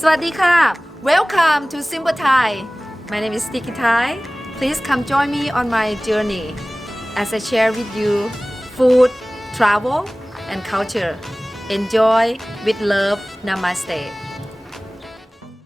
สวัสดีค่ะ Welcome to Simple Thai My name is Sticky Thai Please come join me on my journey as I share with you food, travel and culture Enjoy with love Namaste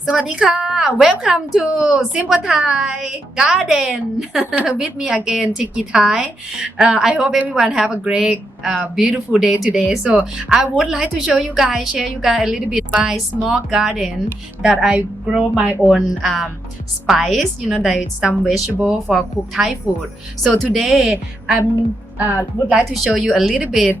สวัสดีค่ะ Welcome to Simple Thai Garden with me again Tiki Thai. Uh, I hope everyone have a great uh, beautiful day today. So I would like to show you guys share you guys a little bit my small garden that I grow my own um, spice you know there is some vegetable for cook Thai food. So today I'm uh, would like to show you a little bit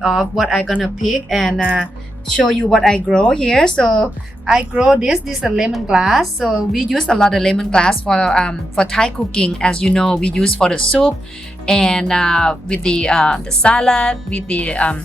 of what I gonna pick and uh, show you what I grow here. So I grow this. This is a lemongrass. So we use a lot of lemongrass for um, for Thai cooking. As you know, we use for the soup and uh, with the uh, the salad with the um,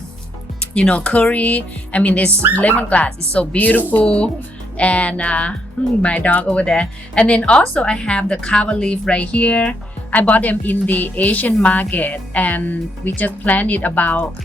you know curry. I mean, this lemongrass is so beautiful. And uh, my dog over there. And then also I have the kava leaf right here. I bought them in the Asian market and we just planned it about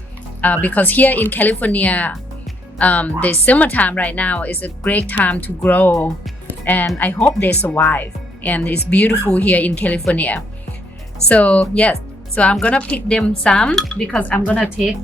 uh, because here in California um, the summertime right now is a great time to grow. And I hope they survive. And it's beautiful here in California. So yes. So I'm gonna pick them some because I'm gonna take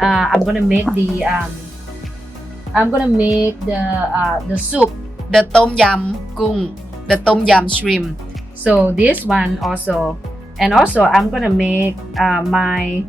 uh, I'm gonna make the um, I'm gonna make the uh, the soup. The tom yum gung. The tom yum shrimp. So this one also. And also I'm gonna make uh, my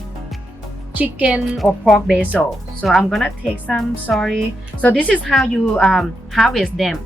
chicken or pork basil. So I'm gonna take some sorry. So this is how you um, harvest them.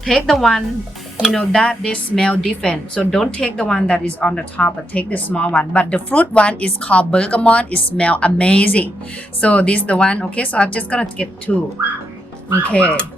Take the one you know that they smell different. So don't take the one that is on the top but take the small one. But the fruit one is called bergamot. It smell amazing. So this is the one okay? So I'm just gonna get two. Okay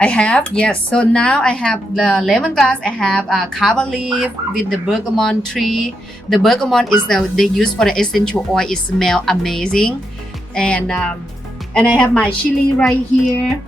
I have yes. So now I have the lemongrass. I have a kava leaf with the bergamot tree. The bergamot is the they use for the essential oil. It smell amazing, and um, and I have my chili right here,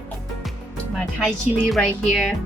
my Thai chili right here.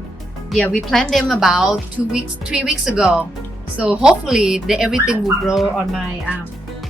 Yeah, we planted them about two weeks, three weeks ago. So hopefully the, everything will grow on my um,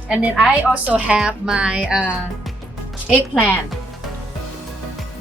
and then I also have my uh, eggplant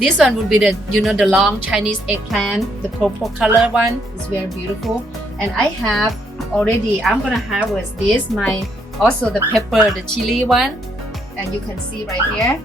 this one would be the you know the long Chinese eggplant, the purple color one is very beautiful. And I have already. I'm gonna harvest this. My also the pepper, the chili one, and you can see right here.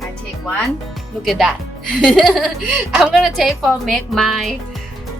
I take one. Look at that. I'm gonna take for make my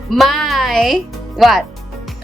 my what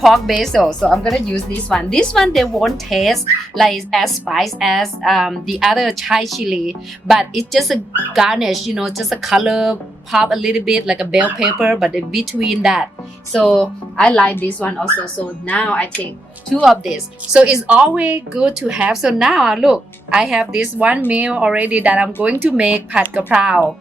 pork basil. So I'm gonna use this one. This one they won't taste like as spice as um, the other Thai chili, but it's just a garnish. You know, just a color pop a little bit like a bell pepper, but in between that. So I like this one also. So now I take two of this. So it's always good to have. So now look, I have this one meal already that I'm going to make pad kaprao.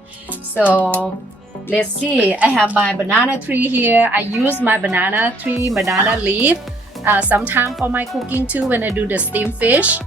So let's see. I have my banana tree here. I use my banana tree banana leaf uh, sometime for my cooking too when i do the steamed fish.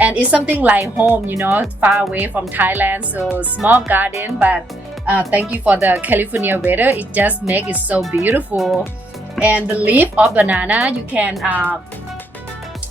And it's something like home you know far away from thailand so small garden but uh, thank you for the california weather. It just makes it so beautiful. And the leaf of banana you can uh,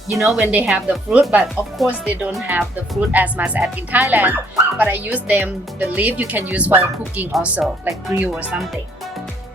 you know when they have the fruit but of course they don't have the fruit as much as in thailand. But i use them the leaf you can use for cooking also like grill or something.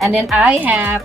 And then i have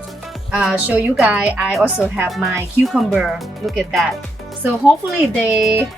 uh, show you guys i also have my cucumber. Look at that. So hopefully they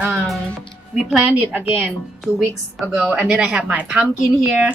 um, we planted it again two weeks ago. And then i have my pumpkin here.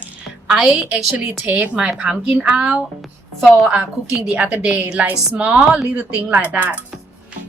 I actually take my pumpkin out for uh, cooking the other day like small little thing like that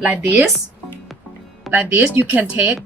like this like this you can take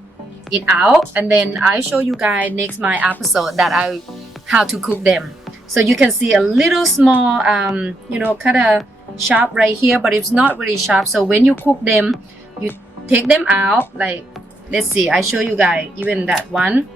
it out and then i show you guys next my episode that i how to cook them. So you can see a little small um, you know kind of sharp right here but it's not really sharp so when you cook them you take them out like let's see i show you guys even that one.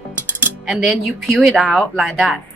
And then you peel it out like that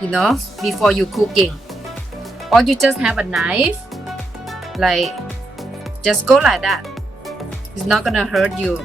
you know before you cooking. Or you just have a knife like just go like that. It's not gonna hurt you.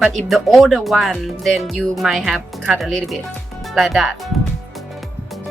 But if the older one then you might have cut a little bit like that.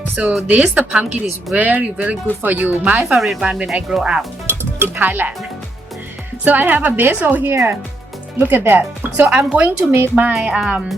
So this the pumpkin is very very good for you. My favorite one when i grow up in thailand. So i have a basil here. Look at that. So i'm going to make my um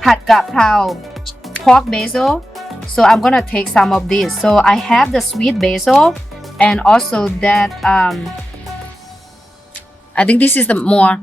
pad gap pork basil. So I'm gonna take some of this. So I have the sweet basil and also that um, I think this is the more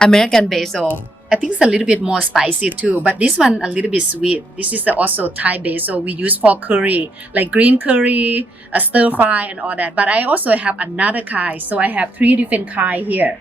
American basil. I think it's a little bit more spicy too, but this one a little bit sweet. This is also Thai basil we use for curry, like green curry, a stir fry, and all that. But I also have another kind, so I have three different kind here.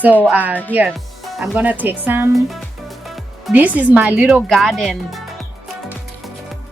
So uh, here, I'm gonna take some. This is my little garden.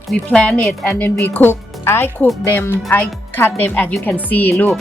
We plant it and then we cook. I cook them. I cut them as you can see. Look.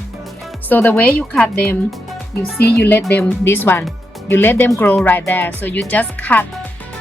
So the way you cut them, you see, you let them. This one, you let them grow right there. So you just cut,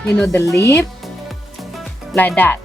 you know, the leaf like that.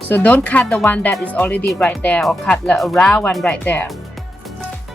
So don't cut the one that is already right there or cut the round one right there.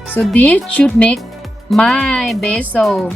So this should make my basil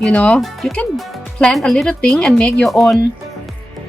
you know you can plant a little thing and make your own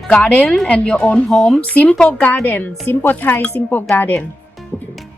garden and your own home simple garden simple thai simple garden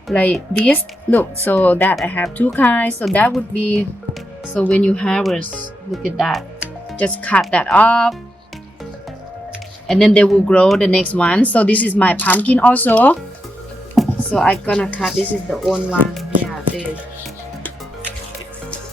like this look so that i have two kinds so that would be so when you harvest look at that. Just cut that off. And then they will grow the next one. So this is my pumpkin also. So i gonna cut this is the old one. Yeah this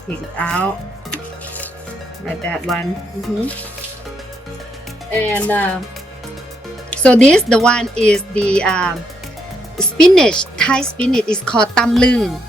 take it out. Like that one. Mhm. and uh, so this the one is the um, spinach Thai spinach is called tam lung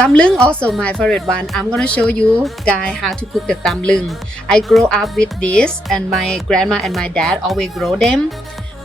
tam lung also my favorite one. I'm gonna show you guys how to cook the tam lung I grow up with this and my grandma and my dad always grow them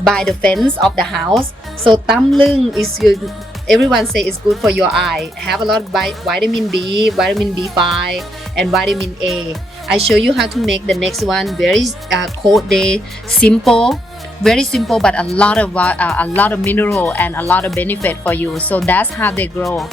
by the fence of the house. So tam lung is good. Everyone say it's good for your eye. Have a lot of vitamin b vitamin b5 and vitamin a. I show you how to make the next one. Very uh, cold day simple very simple but a lot of uh, a lot of mineral and a lot of benefit for you. So that's how they grow.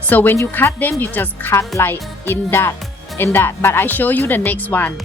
So when you cut them you just cut like in that in that. But i show you the next one.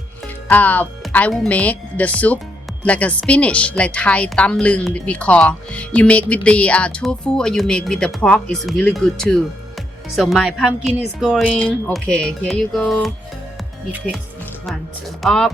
Uh, i will make the soup like a spinach like thai tam lung we call. You make with the uh, tofu or you make with the pork is really good too. So my pumpkin is growing okay here you go. We take one two up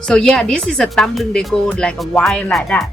so yeah this is a tumbling they go like a wire like that.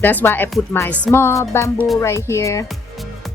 That's why i put my small bamboo right here.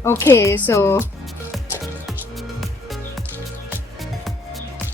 Okay so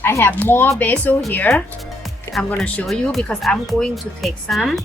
i have more basil here. I'm gonna show you because i'm going to take some.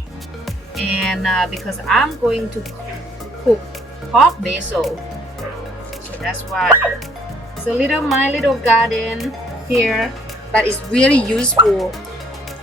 And uh, because i'm going to cook pork basil. So that's why. It's a little my little garden here but it's really useful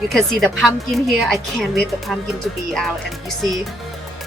you can see the pumpkin here. I can't wait the pumpkin to be out. And you see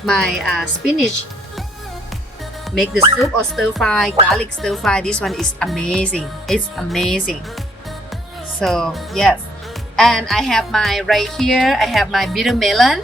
my uh, spinach. Make the soup or stir fry garlic stir fry. This one is amazing. It's amazing. So yes. And i have my right here i have my bitter melon.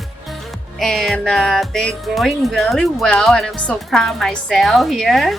And uh, they're growing really well. And i'm so proud myself here.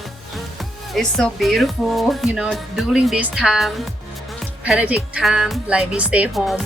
It's so beautiful you know during this time pandemic time like we stay home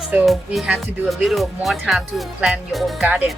so we have to do a little more time to plant your own garden.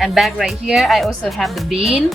And back right here i also have the bean.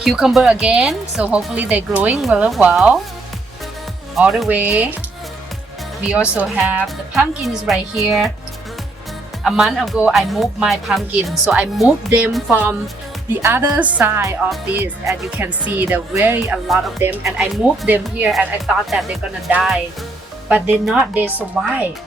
Cucumber again. So hopefully they're growing really well. All the way. We also have the pumpkins right here. A month ago i moved my pumpkin. So i moved them from the other side of this as you can see there very a lot of them. And i moved them here and i thought that they're gonna die but they not they survive.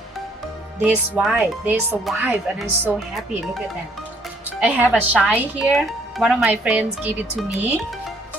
They survive. They survive and i'm so happy. Look at them. I have a shy here. One of my friends gave it to me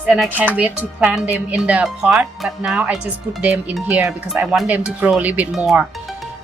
and i can't wait to plant them in the pot but now i just put them in here because i want them to grow a little bit more.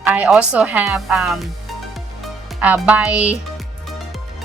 I also have um uh, by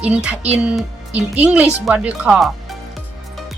in in in english what do you call?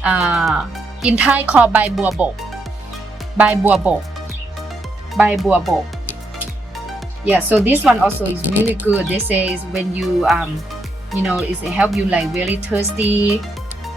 Uh, in thai called by buabo by buabo by Boabok. Yeah, so this one also is really good. They say when you um, you know, it help you like really thirsty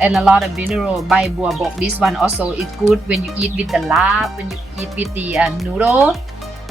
and a lot of mineral by Boabok. This one also is good when you eat with the lap, when you eat with the uh, noodle,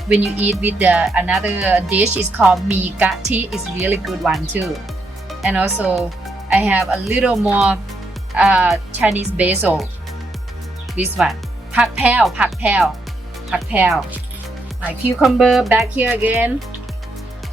when you eat with the another dish is called mi gati. It's really good one too. And also I have a little more uh, Chinese basil. This one, pak pao, pak pao, pak pao my cucumber back here again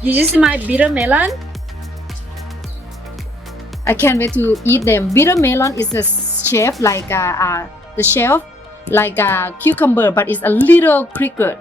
you just see my bitter melon I can't wait to eat them. Bitter melon is a shape like uh, uh, the shelf, like a cucumber, but it's a little cricket.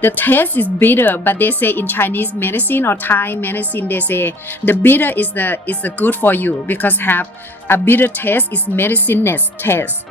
The taste is bitter, but they say in Chinese medicine or Thai medicine, they say the bitter is the is the good for you because have a bitter taste is medicinous taste.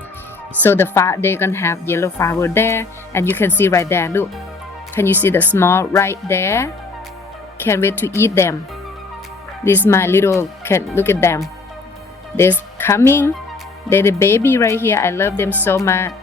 So the fa- they're gonna have yellow flower there, and you can see right there. Look, can you see the small right there? Can't wait to eat them. This my little can look at them. This coming. They're the baby right here. I love them so much.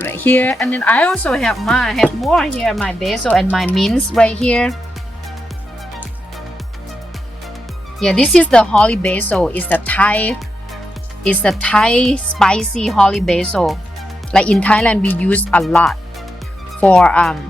Right here, and then I also have my I have more here. My basil and my mince right here. Yeah, this is the holly basil. It's the Thai. It's the Thai spicy holly basil. Like in Thailand, we use a lot for um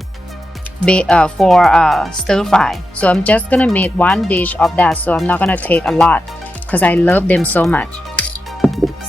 uh, for uh, stir fry. So I'm just gonna make one dish of that. So I'm not gonna take a lot because I love them so much.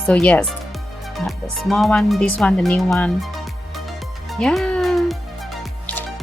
So yes, the small one, this one, the new one. Yeah.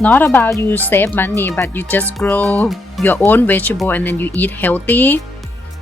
Not about you save money, but you just grow your own vegetable and then you eat healthy.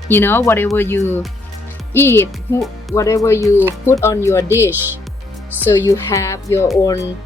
You know, whatever you eat, whatever you put on your dish. So you have your own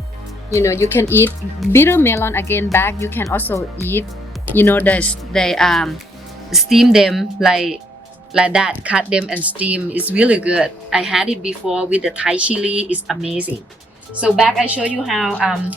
you know you can eat bitter melon again back. You can also eat you know the they um steam them like like that. Cut them and steam. It's really good. I had it before with the thai chili. It's amazing. So back i show you how um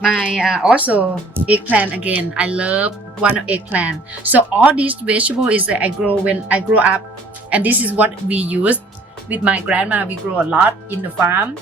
my uh, also eggplant again. I love one eggplant. So all these vegetable is that i grow when i grow up. And this is what we use with my grandma. We grow a lot in the farm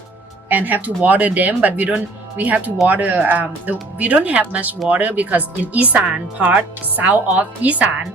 and have to water them but we don't we have to water um, the, we don't have much water because in Isan part south of Isan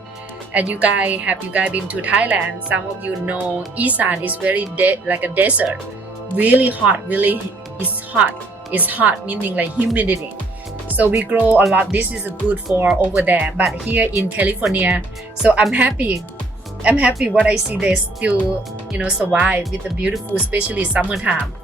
and you guys have you guys been to Thailand some of you know Isan is very de- like a desert. Really hot really it's hot. It's hot meaning like humidity. So we grow a lot. This is good for over there but here in California so I'm happy. I'm happy what I see they still you know survive with the beautiful especially summertime.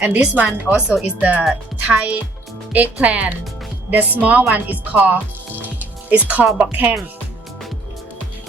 And this one also is the Thai eggplant. The small one is called is called bokeng.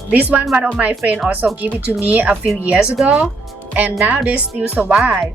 This one, one of my friend also give it to me a few years ago, and now they still survive.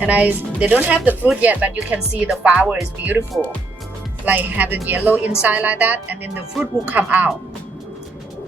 And I, they don't have the fruit yet, but you can see the flower is beautiful, like have the yellow inside like that, and then the fruit will come out.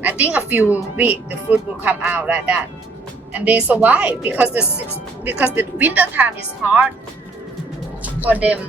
I think a few weeks the fruit will come out like that and they survive because the because the winter time is hard for them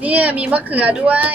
เนี่ยมีมะเขือด้วย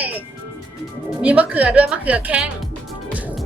มีมะเขือด้วยมะเขือแข้ง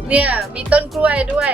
เนี่ยมีต้นกล้วยด้วย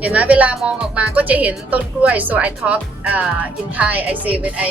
เห็นไหมเวลามองออกมาก็จะเห็นต้นกล้วย so I talk uh, in Thai I say when I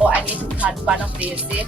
oh I need to cut one of these see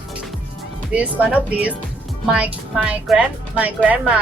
this one of these my my grand my grandma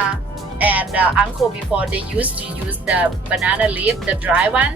and uh, uncle before they used to use the banana leaf the dry one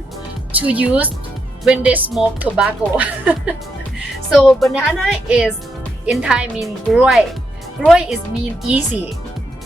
to use when they smoke tobacco So banana is in Thai mean groy. Groy is mean easy.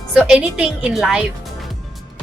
So anything in life,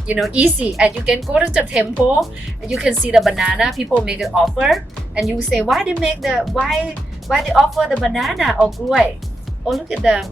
you know, easy. And you can go to the temple, and you can see the banana, people make an offer, and you say, why they make the why why they offer the banana or groy? Oh look at them.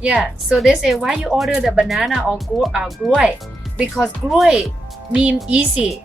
yeah. So they say why you order the banana or groy? Uh, because groy mean easy.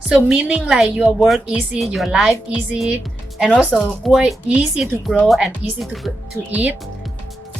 So meaning like your work easy, your life easy, and also quite easy to grow and easy to, to eat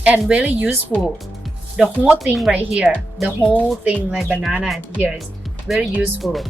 and very useful. The whole thing right here the whole thing like banana here is very useful.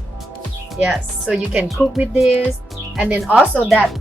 Yes so you can cook with this. And then also that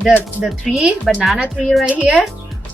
the the tree banana tree right here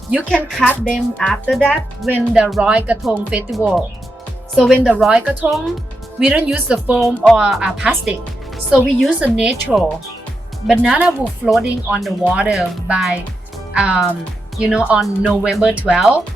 you can cut them after that when the Roy Katong festival. So when the Roy Katong we don't use the foam or uh, plastic. So we use the natural banana will floating on the water by um, you know on November 12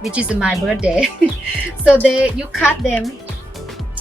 which is my birthday. So they you cut them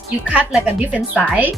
you cut like a different size.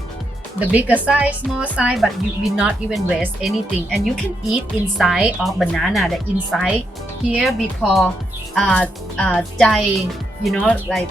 The bigger size small size but you will not even waste anything. And you can eat inside of banana the inside here we call uh uh jai you know like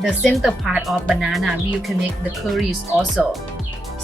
the center part of banana you can make the curries also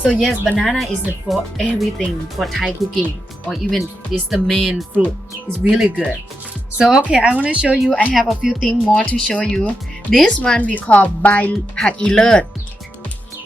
so yes, banana is for everything for Thai cooking or even it's the main fruit. It's really good. So okay, I want to show you. I have a few things more to show you. This one we call bai pak ilert,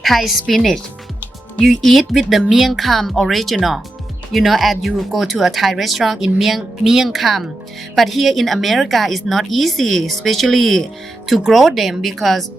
Thai spinach. You eat with the miang kam original. You know, as you go to a Thai restaurant in miang miang kam. But here in America, it's not easy, especially to grow them because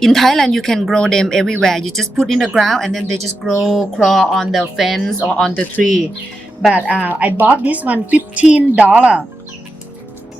in Thailand you can grow them everywhere. You just put in the ground and then they just grow, crawl on the fence or on the tree. But uh, I bought this one fifteen dollar.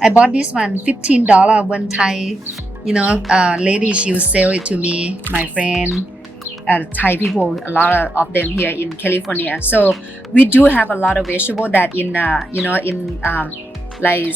I bought this one fifteen dollar when Thai, you know, uh, lady she will sell it to me. My friend, uh, Thai people, a lot of, them here in California. So we do have a lot of vegetable that in, uh, you know, in um, like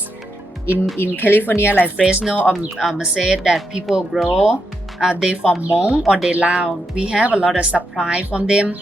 in in California, like Fresno or uh, Merced, that people grow. Uh, they from Hmong or they Lao. We have a lot of supply from them.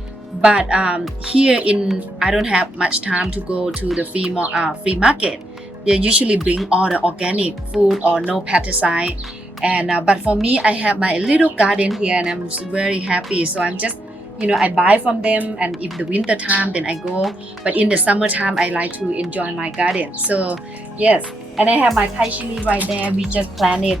But um, here in, I don't have much time to go to the free, mo- uh, free market. They usually bring all the organic food or no pesticide. And uh, but for me, I have my little garden here, and I'm very happy. So I'm just, you know, I buy from them, and if the winter time, then I go. But in the summertime, I like to enjoy my garden. So yes, and I have my Thai chili right there. We just planted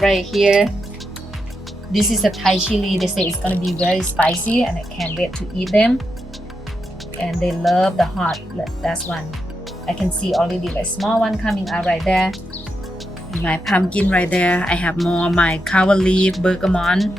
right here. This is a Thai chili. They say it's gonna be very spicy, and I can't wait to eat them. And they love the hot. That's one. I can see already like small one coming out right there. My pumpkin right there. I have more my cover leaf, bergamot.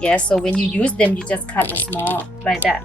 Yes, so when you use them, you just cut a small like that.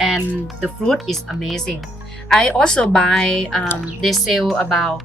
And the fruit is amazing. I also buy. Um, they sell about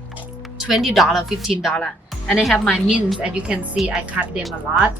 twenty dollar, fifteen dollar and I have my mints and you can see I cut them a lot.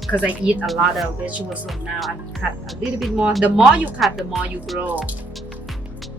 Because I eat a lot of vegetables so now I cut a little bit more. The more you cut the more you grow.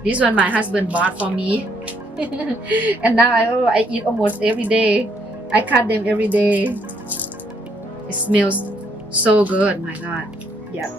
This one my husband bought for me. And now I, oh, I eat almost every day. I cut them every day. It smells so good my god. Yeah.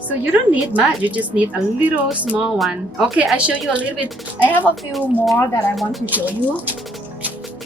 So you don't need much you just need a little small one. Okay I show you a little bit. I have a few more that I want to show you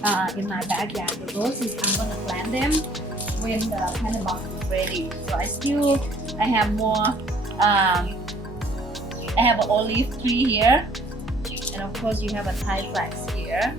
uh, in my backyard. The roses, I'm gonna plant them when the plant box is ready. So I still, I have more. Um, I have an olive tree here, and of course you have a Thai flax here.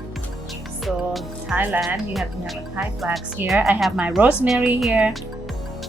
So Thailand, you have to have a Thai flax here. I have my rosemary here,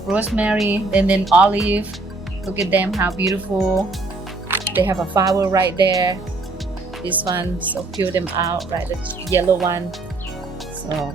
rosemary, and then olive. Look at them, how beautiful. They have a flower right there. This one, so peel them out, right? The yellow one. So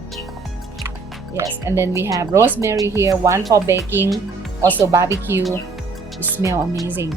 yes, and then we have rosemary here, one for baking, also barbecue. It smell amazing.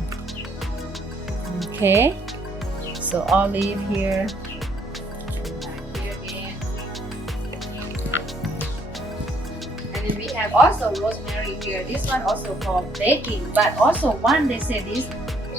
Okay, so olive here. And we have also rosemary here. This one also for baking, but also one they say this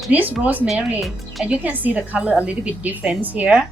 this rosemary, and you can see the color a little bit different here.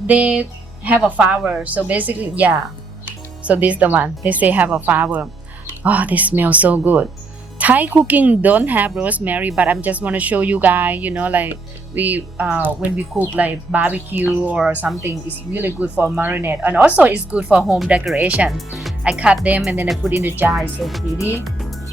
They have a flower. So basically, yeah. So this is the one. They say have a flower. Oh, this smells so good. Thai cooking don't have rosemary, but I'm just want to show you guys. You know, like we uh, when we cook like barbecue or something, it's really good for marinade, and also it's good for home decoration. I cut them and then I put in the jar. It's so pretty.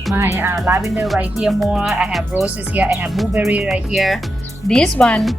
My uh, lavender right here more. I have roses here. I have blueberry right here. This one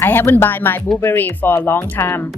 I haven't buy my blueberry for a long time.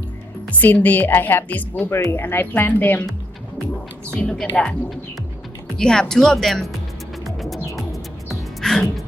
Since the I have this blueberry and I plant them. See, look at that. You have two of them.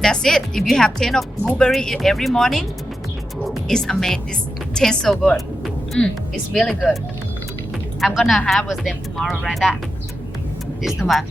That's it. If you have 10 of blueberry every morning, it's amazing. It tastes so good. Mm, it's really good. I'm gonna harvest them tomorrow, right? That. The one.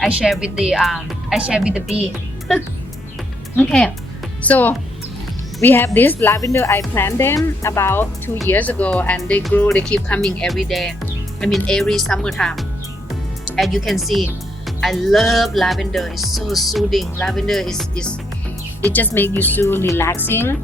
I share with the um I share with the bee. Okay, so we have this lavender. I planted them about two years ago, and they grow. They keep coming every day. I mean, every summertime. And you can see, I love lavender. It's so soothing. Lavender is is it just makes you so relaxing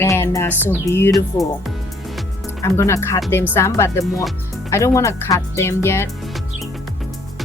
and uh, so beautiful. I'm gonna cut them some, but the more I don't want to cut them yet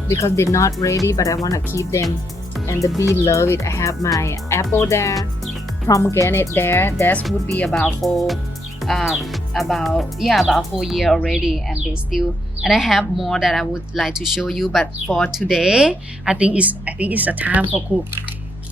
because they're not ready. But I want to keep them and the bee love it. I have my apple there, pomegranate there. That would be about four, um, about yeah, about four year already, and they still. And I have more that I would like to show you, but for today, I think it's I think it's a time for cook,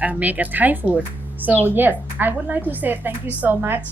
uh, make a Thai food. So yes, I would like to say thank you so much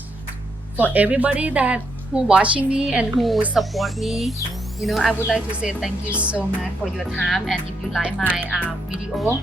for everybody that who watching me and who support me. You know, I would like to say thank you so much for your time. And if you like my uh, video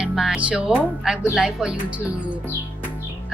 and my show, I would like for you to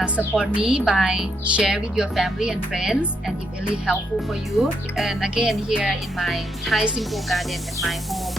uh, support me by share with your family and friends and if really helpful for you and again here in my Thai Simple Garden at my home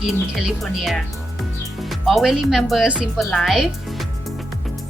in California always remember simple life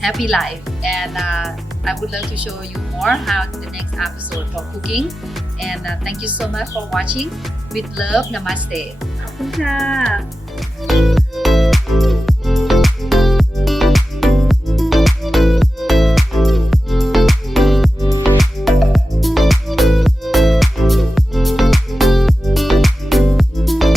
happy life and uh, I would like to show you more how the next episode for cooking. And uh, thank you so much for watching. With love, Namaste. ขอบคุณค่ะ